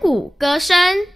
古歌声。